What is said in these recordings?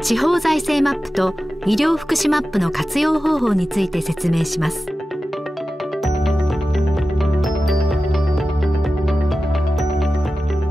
地方財政マップと医療福祉マップの活用方法について説明します。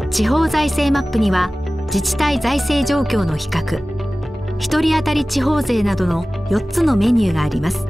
地方財政マップには自治体財政状況の比較1人当たり地方税などの4つのメニューがあります。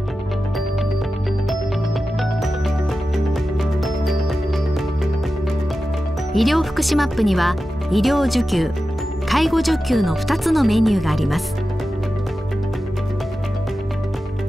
医療福祉マップには医療受給介護受給の2つのメニューがあります。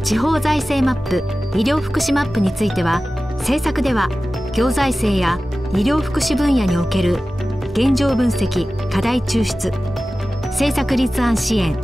地方財政マップ医療福祉マップについては政策では行財政や医療福祉分野における現状分析課題抽出政策立案支援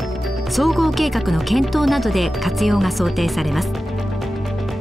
総合計画の検討などで活用が想定されます。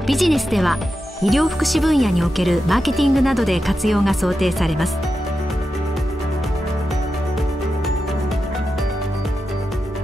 ビジネスでは医療福祉分野におけるマーケティングなどで活用が想定されます。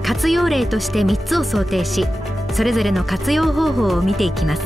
活用例として3つを想定しそれぞれの活用方法を見ていきます。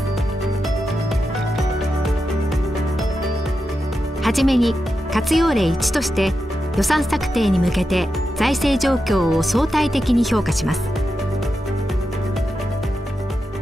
はじめに活用例1として予算策定に向けて財政状況を相対的に評価します。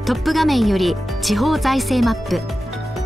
トップ画面より地方財政マップ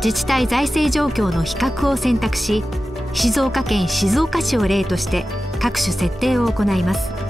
自治体財政状況の比較を選択し静岡県静岡市を例として各種設定を行います。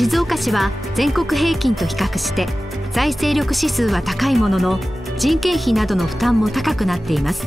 静岡市は全国平均と比較して財政力指数は高いものの人件費などの負担も高くなっています。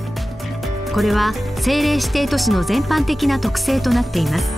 これは政令指定都市の全般的な特性となっています。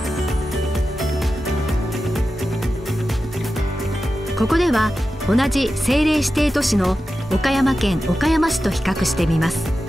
ここでは同じ政令指定都市の岡山県岡山市と比較してみます。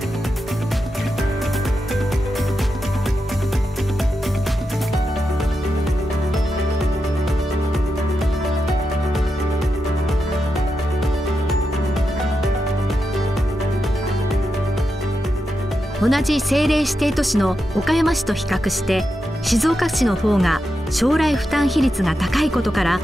同じ政令指定都市の岡山市と比較して静岡市の方が将来負担比率が高いことから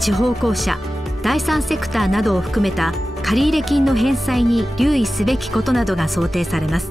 地方公社第三セクターなどを含めた借入金の返済に留意すべきことなどが想定されます。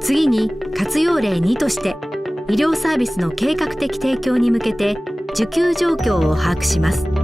次に活用例2として医療サービスの計画的提供に向けて受給状況を把握します。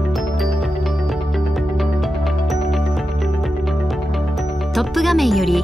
トップ画面より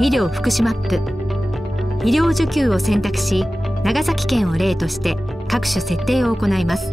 医療福祉マップ。医療受給を選択し長崎県を例として各種設定を行います。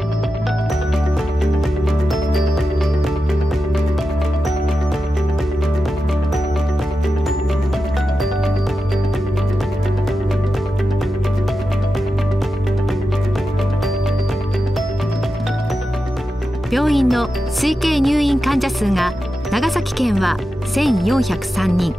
病院の推計入院患者数が長崎県は1403人。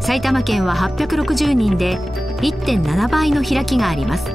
埼玉県は860人で1.7倍の開きがあります。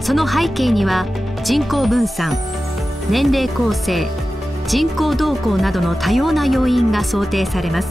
その背景には人口分散年齢構成人口動向などの多様な要因が想定されます。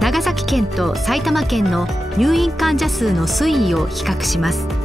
長崎県と埼玉県の入院患者数の推移を比較します。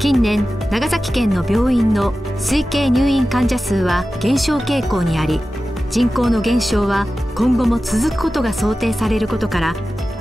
近年長崎県の病院の推計入院患者数は減少傾向にあり人口の減少は今後も続くことが想定されることから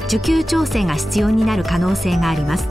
需給調整が必要になる可能性があります。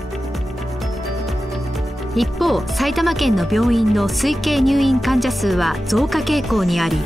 一方埼玉県の病院の推計入院患者数は増加傾向にあり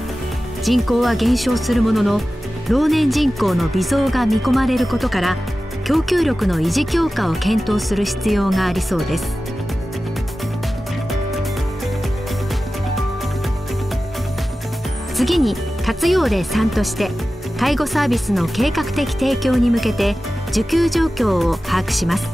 人口は減少するものの老年人口の微増が見込まれることから供給力の維持強化を検討する必要がありそうです。次に活用例3として介護サービスの計画的提供に向けて受給状況を把握します。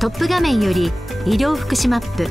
トップ画面より医療福祉マップ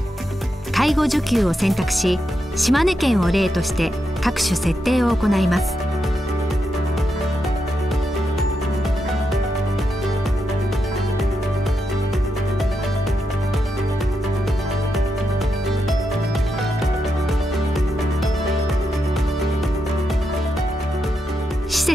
介護受給を選択し島根県を例として各種設定を行います。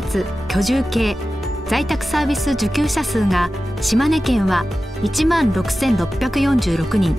す居住系在宅サービス受給者数が島根県は1万6646人。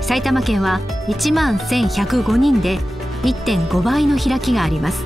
埼玉県は1万1105人で1.5倍の開きがあります。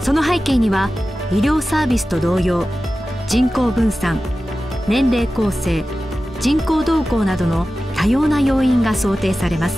その背景には医療サービスと同様人口分散年齢構成人口動向などの多様な要因が想定されます。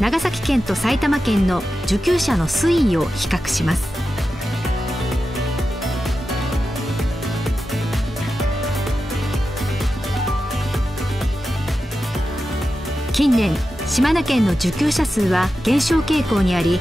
長崎県と埼玉県の受給者の推移を比較します。近年島根県の受給者数は減少傾向にあり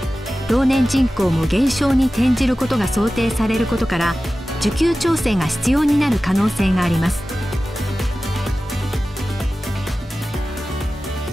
老年人口も減少に転じることが想定されることから受給調整が必要になる可能性があります。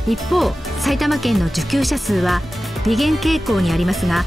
一方埼玉県の受給者数は微減傾向にありますが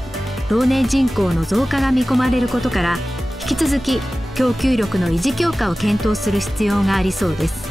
老年人口の増加が見込まれることから引き続き供給力の維持強化を検討する必要がありそうです。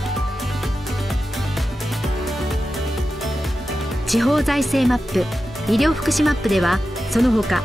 地方財政マップ医療福祉マップではその他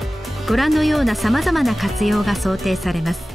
ご覧のようなさまざまな活用が想定されます。